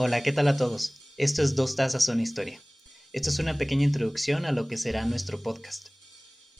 Hola, ¿qué tal a todos? Esto es Dos Tazas una Historia. Esto es una pequeña introducción a lo que será nuestro podcast.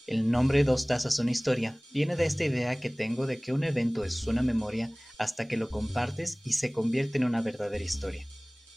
El nombre Dos Tazas una Historia viene de esta idea que tengo de que un evento es una memoria hasta que lo compartes y se convierte en una verdadera historia,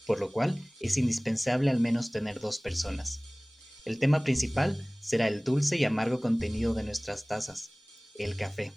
por lo cual es indispensable al menos tener dos personas. El tema principal será el dulce y amargo contenido de nuestras tazas, el café,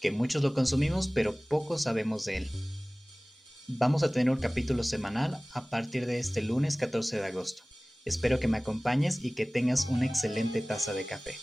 que muchos lo consumimos pero poco sabemos de él. Vamos a tener un capítulo semanal a partir de este lunes 14 de agosto. Espero que me acompañes y que tengas una excelente taza de café.